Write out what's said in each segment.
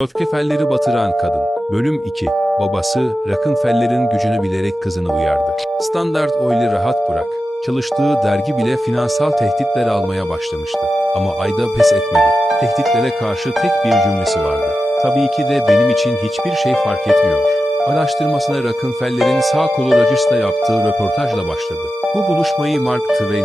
Rockefeller'i batıran kadın. Bölüm 2. Babası, Rockefeller'in gücünü bilerek kızını uyardı. Standard Oil'i rahat bırak. Çalıştığı dergi bile finansal tehditler almaya başlamıştı. Ama Ayda pes etmedi. Tehditlere karşı tek bir cümlesi vardı. Tabii ki de benim için hiçbir şey fark etmiyor. Araştırmasına Rockefeller'in sağ kolu Rogers'la yaptığı röportajla başladı. Bu buluşmayı Mark Twain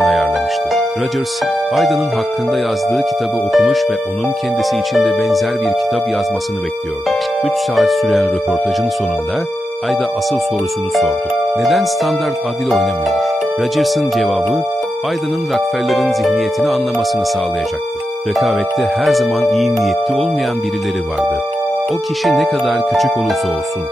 ayarlamıştı. Rogers, Ayda'nın hakkında yazdığı kitabı okumuş ve onun kendisi için de benzer bir kitap yazmasını bekliyordu. 3 saat süren röportajın sonunda Ayda asıl sorusunu sordu. Neden standart adil oynamıyor? Rogers'ın cevabı, Ayda'nın Rockefeller'ın zihniyetini anlamasını sağlayacaktı. Rekabette her zaman iyi niyetli olmayan birileri vardı. O kişi ne kadar küçük olursa olsun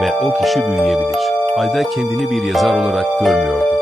ve o kişi büyüyebilir. Ayda kendini bir yazar olarak görmüyordu.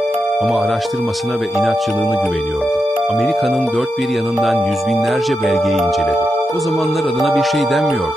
Ama araştırmasına ve inatçılığına güveniyordu. Amerika'nın dört bir yanından yüz binlerce belgeyi inceledi. O zamanlar adına bir şey denmiyordu.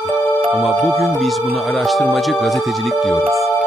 Ama bugün biz buna araştırmacı gazetecilik diyoruz.